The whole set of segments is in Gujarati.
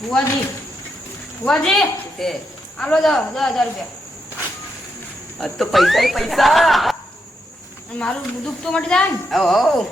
બુઆજી બુઆજી તે આલો દસ હજાર રૂપિયા. તો પૈસા પૈસા. મારું દુઃખ તો મટી જાય ને. ઓ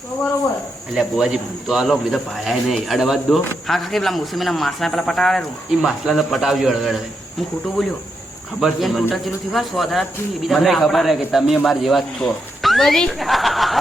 તો બરોબર એટલે બુવાજી તો આલો મેં તો પાયા નહીં. અડવા જ દો. હા કાકી પેલા મોસમીના માસના પેલા પટાડેલું એ માસલા તો પટાવજો અડગડ હું ખોટું બોલ્યો? ખબર છે મને. ટોટલ ચેલું થયું સો હજાર બીજા મને ખબર છે કે તમે અમારા જેવા જ છો. બુઆજી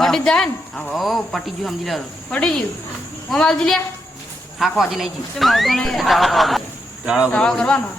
મટી જાય ને. હા પટી ગયું સમજી લેવાનું પટી ગયું. હું માવજી લે હા ખો હજી નહીં તો માવતો નહીં ચાલો કરો ટાળો ટાળો કરવાનો.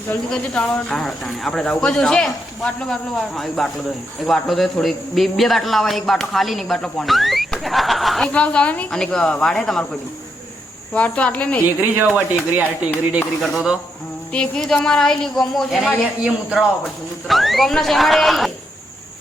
જલ્દી કરજો ટાળો હા હા તાણે આપણે જવું કોઈ જોશે બાટલો બાટલો બાટલો. હા એક બાટલો દો. એક બાટલો દો થોડી બે બે બાટલા આવે એક બાટલો ખાલી ને એક બાટલો પાણી. એક ગ્લાસ આવે નહીં અને એક વાડે તમારું કોઈ વાડ તો આટલે નહીં. ટેકરી જેવો હોય ટેકરી. આ ટેકરી ટેકરી કરતો તો. ટેકરી તો અમારે આવેલી ગમો છે એ- મૂતરાવો પડશે મૂતરાવો ગમના શેમાડે આવી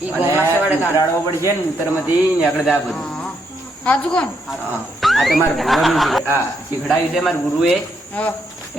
એ ગમના શેમાડે. પડશે ને ઉત્તરમાંથી નીકળે બધું.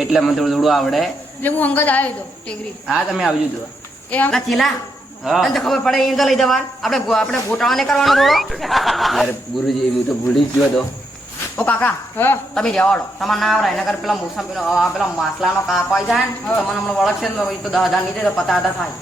એટલે મને થોડું થોડું આવડે. એટલે હું અંગત આવ્યો હતો ટેગરી હા તમે આવજો તો એ અંગત ચીલા. તને તો ખબર પડે એમ તો લઈ જવા આપણે આપણે ગોટાળો કરવાનો થોડો. યાર ગુરુજી હું તો ભૂલી ગયો તો. ઓ કાકા તમે જવાડો તમારે ના આવડે એના પેલા મોસમ પેલો પેલા માસલાનો કાપ આવી જાય ને તમને હમણાં વળગશે ને તો દહ હજાર નહીં તો પતા હજાર થાય.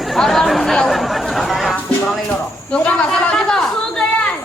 છોકરા લઈ લો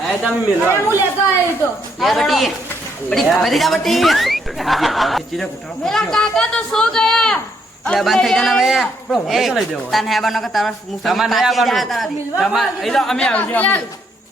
એ તમે મેલો હું લેતો આવ્યો તો. લે બટી. બટી ખબર જા બટી? મેરા કાકા તો સો ગયા. લે બંધ થઈ જાના હવે. તને હે બનો કે તારા મુસલમાન તમાર નહીં આવવાનું તમાર એ તો અમે આવી જઈએ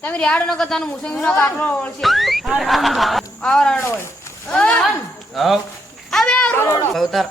તમે રેડ નો કતાનો મુસલમાન નો કાકરો ઓળશે આવરાડ હોય. હવે. ભવતર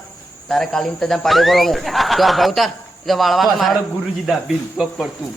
તારે કાલી ઇંતજામ પાડ્યો બોલો હું. તો ભવતર તો વાળવાનો મારો. ગુરુજી દા બિલ પગ પડતું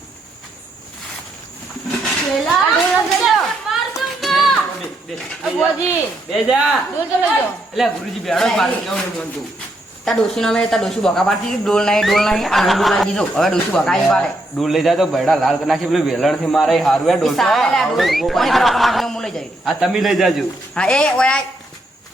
મારે હારું હે એ ડોલ સારા લે આ ડોલ. કોણી કરવા માટે હું લઈ જાય આ તમે લઈ જાજો. હા એ ઓય.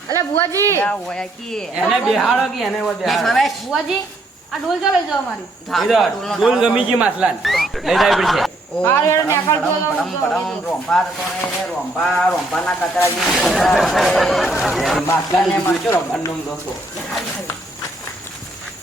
અલે ભુવાજી. આ એને બેહાડો કે એને એમાં બેસ બેહાડો હવે બુઆજી આ ડોલ ચાલો જો અમારી ડોલ ગમી ગઈ માસલાન. લઈ જાય પડશે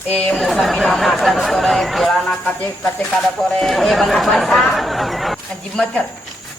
એ મોસંબીના માસા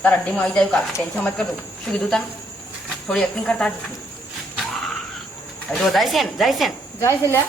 તારા અડ્ડીમાં આવી જાય કાલ. ટેન્શન મત કરતું. શું કીધું તને થોડી એક્ટિંગ કરતા જો છે ને જાય છે ને. જાય છે લે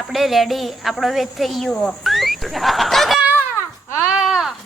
એટલે રેડી આપણો વેત થઈ ગયો. હા.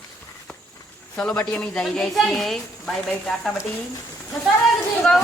ચલો બટી અમે જઈ રહ્યા છીએ. બાય બાય ટાટા બટી. જતા રહેજો.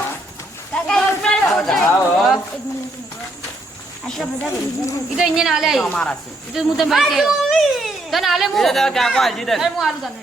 કાકા આટલા બધા ઈ તો અહીંયા આલે અમારા છે. ઈ તો હું ભાઈ કે તને આલે હું એ તો કાકો હાજી દે હું આલું તને.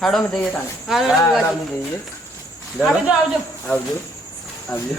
હાડો મેં જઈએ તાને. હાલો હા, બુઆજી જઈએ. આવજો આવજો. આવજો. આવજો.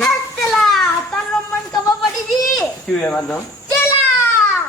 નસ્તલા તનો મન ખબર પડી જી શું એમાં તો? ચલા.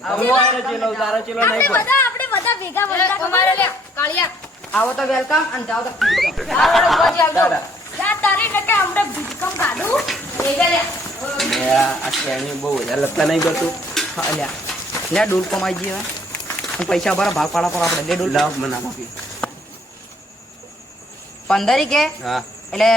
તમારો ચેલો. તારો ચેલો આપણે નહીં પણ. બધા આપણે બધા ભેગા બધા તમારે લે કાળિયા. આવો તો વેલકમ અને જાઓ તો. આવડો બુઆજી આવજો તારી નકે હમણાં કાઢું એ લે લે. લે, આ શ્રેણી બહુ વધારે લગતા નહીં કરતું. અલ્યા. લે ડોલ કમાઈ જઈએ હું. પૈસા ભરા ભાગ પાડા પર આપણે લે ડોલ. લાવ મને આપી. પંદરી કે હા. એટલે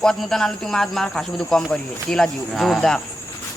પોત મુતા નાલું તું માર મારે ખાસું બધું કામ કર્યું છે. ચીલા જેવું. જોરદાર.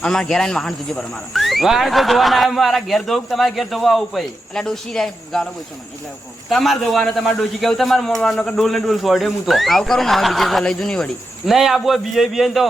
અને મારા ઘેર આવીને વાહન તુજે પર મારા. વાહન તો ધોવાના આવે મારા ઘેર ધોવું તમારા ઘેર ધોવા આવું પછી? એટલે ડોશી રે ગાલો બોલ છે મને એટલે તમારે ધોવાના તમારે ડોસી કેવું? તમારે મોલવાનો કે ડોલ ને ડોલ છોડે હું તો. આવું કરું ને હવે બીજે લઈ જુ નહીં વળી નહીં આબુ બીજે બીજે તો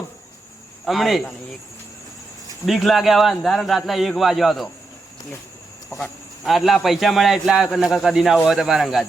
હમણે બીક લાગે આવા અંધારા રાતના એક વાગ્યો હતો આટલા પૈસા મળ્યા એટલા નકર કદી ના હોય તમારા અંગાત.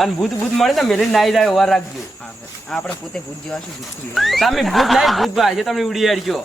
અને ભૂત ભૂત મળે ને મેલી નાઈ જાય વાર રાખજો. આપણે પોતે ભૂત જેવા શું ભૂત તમે ભૂત નહીં ભૂત ભાઈ તમે ઉડી આડજો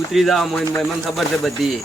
ઉતરી જાવ મોઈન મને ખબર છે બધી.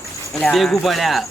ભેગું પડ્યા.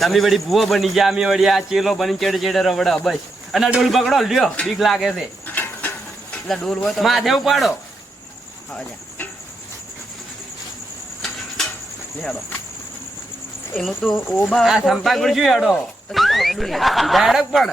તમે વળી ભૂવો બની ગયા અમે વળી આ ચેલો બની ચેડે ચેડે રવડે બસ. અને ડોલ પકડો લ્યો બીક લાગે છે. એટલે ડોલ હોય તો માથે ઉપાડો. એનું તો ઓબા આ સંપા હેડું. લે. ડાયરેક્ટ પણ.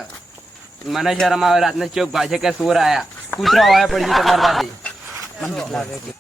મને શરમ આવે રાતના ચોક ભાજે કે સોર આયા. કૂતરા હોય પડી તમારી પાસે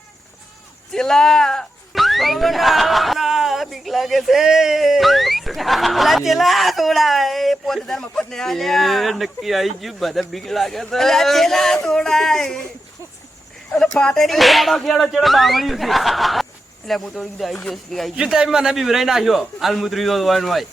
ચેલા. બીક લાગે છે એટલે હું તોડી આવી ગયો મને બીવરાઈ નાખ્યો હાલ મુતરી દો હોય હોય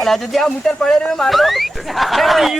અલા જો ત્યાં મુતર પડે રહ્યો મારો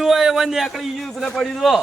હોય એમાં નીકળી ગયું પડી દો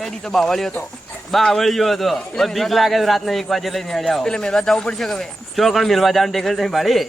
એડી તો બાવળી તો બાવળ્યો હતો. બીક લાગે રાતના એક વાગે લઈને હેડ્યા એટલે મેળવા જવું પડશે હવે? ચોકણ મિલવા જવાનું ટેકર તમે ભાડી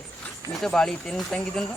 મેં તો ભાળી. તેનું તને કીધું તો?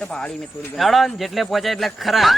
તો ભાળી મેં થોડી હેડો ને જેટલે પહોંચાય એટલે ખરા.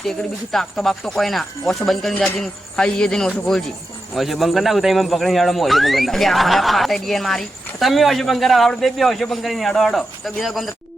ટેકડી બીજું તાકતો બાકતો કોઈ ના. ઓછો બંધ કરીને જાજી ખાઈ એ જઈને ઓછો ખોલજી. ઓછો બંકર નાખું તમે પકડીને હેડો ઓછો બંકર નાખું. મને ફાટે દીએ મારી. તમે ઓછો બંકર આપણે બે બે ઓછો બંધ કરીને હેડો હેડો. તો બીજા ગમ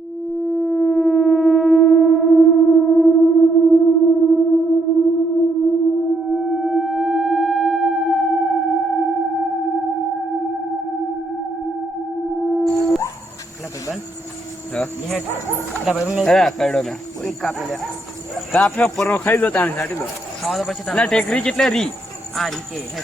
કાપ્યો પરો ખાઈ દો તાણે સાટી દો તો પછી ના ટેકરી કેટલે રી? આ રીતે હે.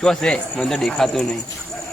ચો છે મને તો દેખાતું નહીં.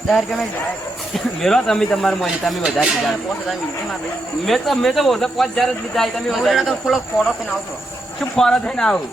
દસ રૂપિયા મેં તમે તમારા મોની તમે વધારે કીધા પોસ હજાર મિલતી મારે મેં તો મેં તો ઓછા પાંચ હજાર જ લીધા તમે હું તો થોડો ફોડો થઈને આવતો શું ફોરા થઈને આવું?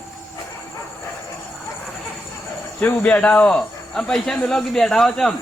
શું બેઠા હો? આમ પૈસા મેલો કે બેઠા હો ચમ?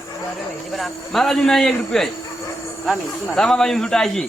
મારા હજુ નહીં એક રૂપિયા તમારા બાજુ છૂટા છે?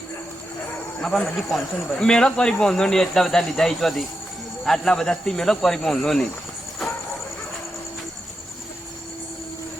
પણ બધી પાંચસો ની પડી કરી પહોંચો નહીં એટલા બધા લીધા ઈ આટલા બધા થી મેળો કરી પહોંચો નહીં.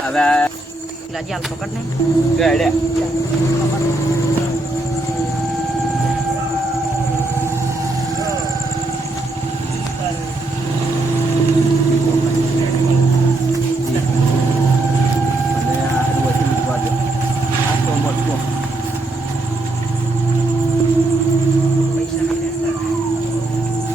હવે લાજી હાલ પકડ નહીં.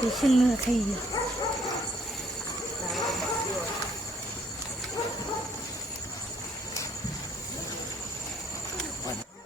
પેશન્ટ થઈ ગયો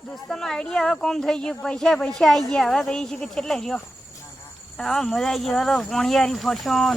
દોસ્તોનો આઈડિયા હવે કોમ થઈ ગયો. પૈસા પૈસા આવી ગયા. હવે તો એ છે કે છેલ્લે રહ્યો. હા, મજા આવી ગયો હવે પોણિયારી ફોટોન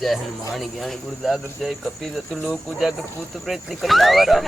જય હનુમાન જ્ઞાન ગુરુદાગર જય કપી જતું લોક ઉજાગર પૂત પ્રયત્ન નીકળનાવા રામ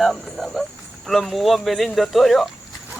નામ જનાવા પેલો મુવો મેલીને જતો રહ્યો.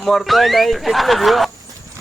મરતો નહીં કેટલો રહ્યો?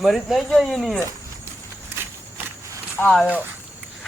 મરી જ નહીં જાય એની આવ્યો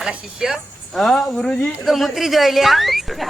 અલા શિષ્ય? હા ગુરુજી. તો મુતરી જોઈ લ્યા.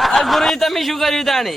આ ગુરુજી તમે શું કર્યું તાણે?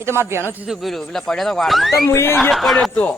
એ તો મારા બેનો થી શું ગયું પેલા પડ્યો તો વાળમાં. તો મુએ પડ્યો તો.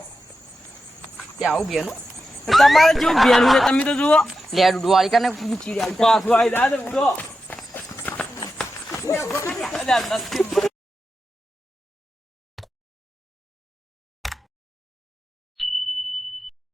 ત્યાં આવું બેનું તમારે જો બેનું છે તમે તો જુઓ. લે ડુવાળી કને રહ્યા પાછું આવી દા ઉડો. અલ્યા, નથી